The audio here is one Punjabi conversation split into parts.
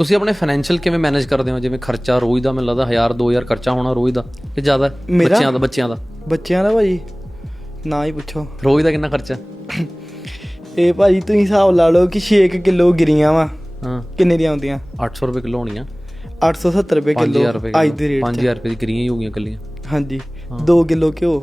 ਤੁਸੀਂ ਆਪਣੇ ਫਾਈਨੈਂਸ਼ੀਅਲ ਕਿਵੇਂ ਮੈਨੇਜ ਕਰਦੇ ਹੋ? ਜਿਵੇਂ ਖਰਚਾ ਰੋਜ਼ ਦਾ ਮੈਨੂੰ ਲੱਗਦਾ 1000 2000 ਖਰਚਾ ਹੋਣਾ ਰੋਜ਼ ਦਾ ਕਿ ਜ਼ਿਆਦਾ? ਬੱਚਿਆਂ ਦਾ ਬੱਚਿਆਂ ਦਾ। ਬੱਚਿਆਂ ਦਾ ਭਾਜੀ। ਨਾ ਹੀ ਪੁੱਛੋ। ਰੋਜ਼ ਦਾ ਕਿੰਨਾ ਖਰਚਾ? ਇਹ ਭਾਜੀ ਤੁਸੀਂ ਹਿਸਾਬ ਲਾ ਲਓ ਕਿ 6 ਕਿਲੋ ਗਿਰੀਆਂ ਵਾ। ਹਾਂ। ਕਿੰਨੇ ਦੀਆਂ ਆਉਂਦੀਆਂ 800 ਰੁਪਏ ਕਿਲੋ ਹੋਣੀਆਂ। 870 ਰੁਪਏ 5000 ਕਿਲੋ। ਅੱਜ ਦੇ ਰੇਟ 'ਚ। 5000 ਰੁਪਏ ਦੀ ਗਰੀਆਂ ਹੀ ਹੋ ਗਈਆਂ ਕੱਲੀਆਂ ਹਾਂਜੀ। 2 ਕਿਲੋ ਘਿਓ।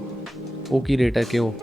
ਉਹ ਕੀ ਰੇਟ ਹੈ ਉਹ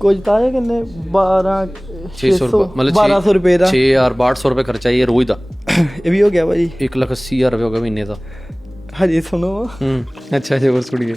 ਕੁਝ ਤਾਂ ਇਹ ਕਿੰਨੇ? 12 600 ਰੁਪਏ ਮਤਲਬ 1200 ਰੁਪਏ ਦਾ। 6000 1200 ਰੁਪਏ ਖਰਚਾ ਇਹ ਰੋਜ਼ ਦਾ। ਇਹ ਵੀ ਹੋ ਗਿਆ ਭਾਜੀ। 1 ਲੱਖ 80000 ਰੁਪਏ ਹੋ ਗਿਆ ਮਹੀਨੇ ਦਾ। ਹਜੇ ਸੁਣੋ। ਹੂੰ ਅੱਛਾ ਜੀ ਹੋਰ ਸੁਣੀਏ।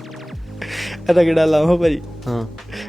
ਰਗੜਾ ਲਾਓ ਭਾਜੀ। ਹਾਂ।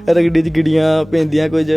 ਰਗੜੀ ਚ ਗਿੜੀਆਂ ਪੈਂਦੀਆਂ ਕੁਝ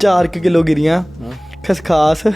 4 ਕਿਲੋ ਗਿਰੀਆਂ। ਖਸਖਾਸ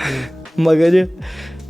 ਮਗਜ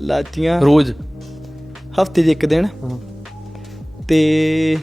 ਲਾਚੀਆਂ। ਰੋਜ਼। ਹਫ਼ਤੇ 'ਚ ਇੱਕ ਦਿਨ। ਤੇ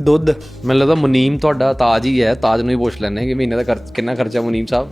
ਦੁੱਧ। ਮੈਨੂੰ ਲੱਗਦਾ ਮੁਨੀਮ ਤੁਹਾਡਾ ਤਾਜ ਹੀ ਹੈ ਤਾਜ ਨੂੰ ਹੀ ਪੁੱਛ ਲੈਣੇ ਕਿ ਮਹੀਨੇ ਦਾ ਖਰਚ ਕਿੰਨਾ ਖਰਚਾ ਮੁਨੀਮ ਸਾਹਿਬ?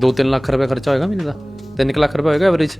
2-3 ਲੱਖ ਰੁਪਏ ਖਰਚਾ ਹੋਏਗਾ ਮਹੀਨੇ ਦਾ? 3 ਲੱਖ ਰੁਪਏ ਹੋਏਗਾ ਐਵਰੇਜ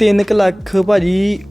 3 ਲੱਖ ਭਾਜੀ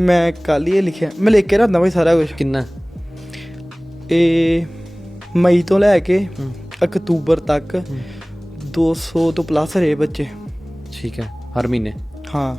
ਮੈਂ ਕੱਲ ਹੀ ਲਿਖਿਆ। ਮੈਂ ਲਿਖ ਕੇ ਰੱਖਦਾ ਭਾਈ ਸਾਰਾ ਕੁਝ ਕਿੰਨਾ? ਇਹ ਮਈ ਤੋਂ ਲੈ ਕੇ ਅਕਤੂਬਰ ਤੱਕ 200 ਤੋਂ ਪਲੱਸ ਰਹੇ ਬੱਚੇ। ਠੀਕ ਹੈ ਹਰ ਮਹੀਨੇ? ਹਾਂ।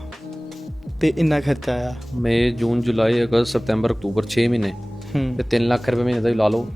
ਤੇ ਇੰਨਾ ਖਰਚਾ ਆਇਆ? ਮਈ ਜੂਨ ਜੁਲਾਈ ਅਗਸਤ ਸਤੰਬਰ ਅਕਤੂਬਰ 6 ਮਹੀਨੇ। ਹੂੰ। ਤੇ 3 ਲੱਖ ਰੁਪਏ ਮਹੀਨੇ ਦਾ ਹੀ ਲਾ ਲਓ।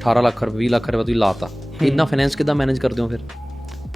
18 ਲੱਖ ਰੁਪਏ 20 ਲੱਖ ਰੁਪਏ ਤੁਸੀਂ ਲਾਤਾ। ਇੰਨਾ ਫਾਈਨੈਂਸ ਕਿੱਦਾਂ ਮੈਨੇਜ ਕਰਦੇ ਹੋ ਫਿਰ?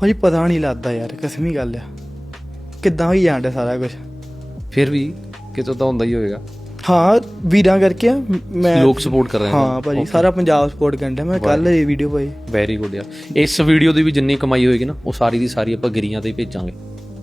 ਭਾਜੀ ਪਤਾ ਨਹੀਂ ਲੱਗਦਾ ਯਾਰ ਕਸਮੀ ਗੱਲ ਆ। ਕਿੱਦਾਂ ਹੋਈ ਜਾਂਦਾ ਸਾਰਾ ਕੁਝ ਫਿਰ ਵੀ ਕਿਤੋਂ ਤਾਂ ਹੁੰਦਾ ਹੀ ਹੋਏਗਾ ਹਾਂ ਵੀਰਾਂ ਕਰਕੇ ਮੈਂ ਲੋਕ ਸਪੋਰਟ ਕਰ ਰਹੇ ਨੇ। ਹਾਂ ਭਾਜੀ ਸਾਰਾ ਪੰਜਾਬ ਸਪੋਰਟ ਕਰਦਾ ਮੈਂ ਕੱਲ ਇਹ ਵੀਡੀਓ ਪਾਈ। ਵੈਰੀ ਗੁੱਡ ਯਾਰ। ਇਸ ਵੀਡੀਓ ਦੀ ਵੀ ਜਿੰਨੀ ਕਮਾਈ ਹੋਏਗੀ ਨਾ ਉਹ ਸਾਰੀ ਦੀ ਸਾਰੀ ਆਪਾਂ ਗਿਰੀਆਂ ਤੇ ਹੀ ਭੇਜਾਂਗੇ।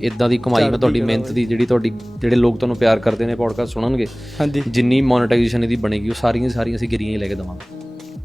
ਇਦਾਂ ਦੀ ਕਮਾਈ ਮੈਂ ਤੁਹਾਡੀ ਮਿਹਨਤ ਦੀ ਜਿਹੜੀ ਤੁਹਾਡੀ ਜਿਹੜੇ ਲੋਕ ਤੁਹਾਨੂੰ ਪਿਆਰ ਕਰਦੇ ਨੇ ਪੋਡਕਾਸਟ ਸੁਣਨਗੇ ਹਾਂਜੀ। ਜਿੰਨੀ ਮੋਨੇਟਾਈਜੇਸ਼ਨ ਇਹਦੀ ਬਣੇਗੀ ਉਹ ਸਾਰੀਆਂ ਸਾਰੀਆਂ ਅਸੀਂ ਗਿਰੀਆਂ ਹੀ ਲੈ ਕੇ ਦਵਾਂਗੇ।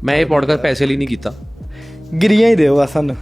ਮੈਂ ਇਹ ਪੋਡਕਾਸਟ ਪੈਸੇ ਲਈ ਨਹੀਂ ਕੀਤਾ। ਗਿਰੀਆਂ ਹੀ ਦਿਓ ਆ ਸਾਨੂੰ।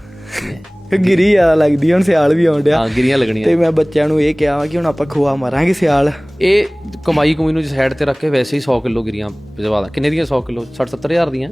ਕਿ ਗਿਰੀ ਆ ਲੱਗਦੀ ਹੁਣ ਸਿਆਲ ਵੀ ਆਉਣ ਡਿਆ। ਹਾਂ ਗਿਰੀਆਂ ਲੱਗਣੀਆਂ। ਤੇ ਮੈਂ ਬੱਚਿਆਂ ਨੂੰ ਇਹ ਕਿਹਾ ਕਿ ਹੁਣ ਆਪਾਂ ਖੋਆ ਮਾਰਾਂਗੇ ਸਿਆਲ। ਇਹ ਕਮਾਈ ਕਮਾਈ ਨੂੰ ਸਾਈਡ ਤੇ ਰੱਖ ਕੇ ਵੈਸੇ ਹੀ 100 ਕਿਲੋ ਗਿਰੀਆਂ ਭਜਵਾ ਦਾਂ ਕਿੰਨੇ ਦੀਆਂ? 100 ਕਿਲੋ 60 70000 ਦੀਆਂ?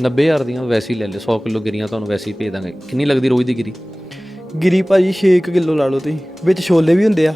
90000 ਦੀਆਂ ਵੈਸੇ ਹੀ ਲੈ ਲਿਓ। 100 ਕਿਲੋ ਗਿਰੀਆਂ ਤੁਹਾਨੂੰ ਵੈਸੇ ਹੀ ਭੇਜ ਦਾਂਗੇ। ਕਿੰਨੀ ਲੱਗਦੀ ਰੋਜ਼ ਦੀ ਗਿਰੀ? ਗਿਰੀ ਭਾਜੀ 6 ਕਿਲੋ ਲਾ ਲਓ ਤੁਸੀਂ। ਵਿੱਚ ਛੋਲੇ ਵੀ ਹੁੰਦੇ ਆ।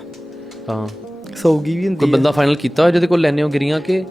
ਹਾਂ। ਸੌਗੀ ਵੀ ਹੁੰਦੀ ਕੋਈ ਬੰਦਾ ਫਾਈਨਲ ਕੀਤਾ ਹੋਇਆ ਜਿਹਦੇ ਕੋਲ ਲੈਣੇ ਹੋ ਗਿਰੀਆਂ ਕਿ?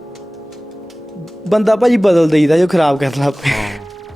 ਬੰਦਾ ਭਾਜੀ ਬਦਲ ਦੇਈਦਾ ਜੋ ਖਰਾਬ ਕਰਨ ਲੱਗ ਪਿਆ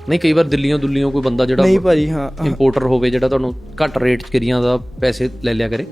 ਨਹੀਂ ਕਈ ਵਾਰ ਦਿੱਲੀੋਂ ਦੁੱਲੀਓਂ ਕੋਈ ਬੰਦਾ ਜਿਹੜਾ ਨਹੀਂ ਭਾਜੀ ਹਾਂ ਇੰਪੋਰਟਰ ਹੋਵੇ ਜਿਹੜਾ ਤੁਹਾਨੂੰ ਘੱਟ ਰੇਟ 'ਚ ਗਿਰੀਆਂ ਦਾ ਪੈਸੇ ਲੈ ਲਿਆ ਕਰੇ।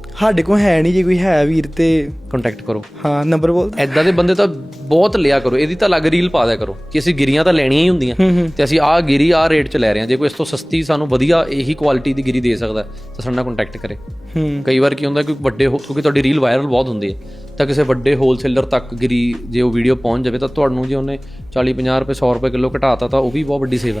ਸਾਡੇ ਕੋਲ ਹੈ ਨਹੀਂ ਜੇ ਕੋਈ ਹੈ ਵੀਰ ਤੇ ਕੰਟੈਕਟ ਕਰੋ। ਹਾਂ ਨੰਬਰ ਬੋਲ ਐਦਾਂ ਦੇ ਬੰਦੇ ਤਾਂ ਬਹੁਤ ਲਿਆ ਕਰੋ। ਇਹਦੀ ਤਾਂ ਅਲੱਗ ਰੀਲ ਪਾ ਦਿਆ ਕਰੋ ਕਿ ਅਸੀਂ ਗਿਰੀਆਂ ਤਾਂ ਲੈਣੀਆਂ ਹੀ ਹੁੰਦੀਆਂ। ਤੇ ਅਸੀਂ ਆਹ ਗਿਰੀ ਆਹ ਰੇਟ 'ਚ ਲੈ ਰਹੇ ਹਾਂ। ਜੇ ਕੋਈ ਇਸ ਤੋਂ ਸਸਤੀ ਸਾਨੂੰ ਵਧੀਆ ਇਹੀ ਕੁਆਲਿਟੀ ਦੀ ਗਿਰੀ ਦੇ ਸਕਦਾ ਤਾਂ ਸਾਡੇ ਨਾਲ ਕੰਟੈਕਟ ਕਰੇ। ਹੂੰ। ਕਈ ਵਾਰ ਕੀ ਹੁੰਦਾ ਕਿ ਵੱਡੇ ਹੋ- ਕਿਉਂਕਿ ਤੁਹਾਡੀ ਰੀਲ ਵਾਇਰਲ ਬਹੁਤ ਹੁੰਦੀ ਹੈ ਤਾਂ ਕਿਸੇ ਵੱਡੇ ਹੋਲਸੇਲਰ ਤੱਕ ਗਿਰੀ ਜੇ ਉਹ ਵੀਡੀਓ ਪਹੁੰਚ ਜਾਵੇ ਤਾਂ ਤੁਹਾਨੂੰ ਜੇ ਉਹਨੇ 40 50 ਰੁਪਏ 100 ਰੁਪਏ ਕਿਲੋ ਘਟਾਤਾ ਤਾਂ ਉਹ ਵੀ ਬਹੁਤ ਵੱਡੀ ਸੇਵਾ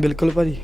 ਬਿਲਕੁਲ ਭਾਜੀ।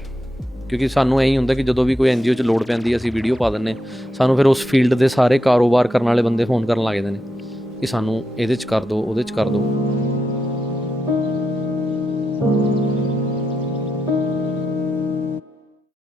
ਕਿਉਂਕਿ ਸਾਨੂੰ ਐਂ ਹੀ ਹੁੰਦਾ ਕਿ ਜਦੋਂ ਵੀ ਕੋਈ ਐਨਜੀਓ 'ਚ ਲੋੜ ਪੈਂਦੀ ਹੈ ਅਸੀਂ ਵੀਡੀਓ ਪਾ ਦਿੰਨੇ ਸਾਨੂੰ ਫਿਰ ਉਸ ਫੀਲਡ ਦੇ ਸਾਰੇ ਕਾਰੋਬਾਰ ਕਰਨ ਵਾਲੇ ਬੰਦੇ ਫੋਨ ਕਰਨ ਲੱਗ ਜਾਂਦੇ ਨੇ ਕਿ ਸਾਨੂੰ ਇਹਦੇ 'ਚ ਕਰ ਦਿਓ, ਉਹਦੇ 'ਚ ਕਰ ਦਿਓ।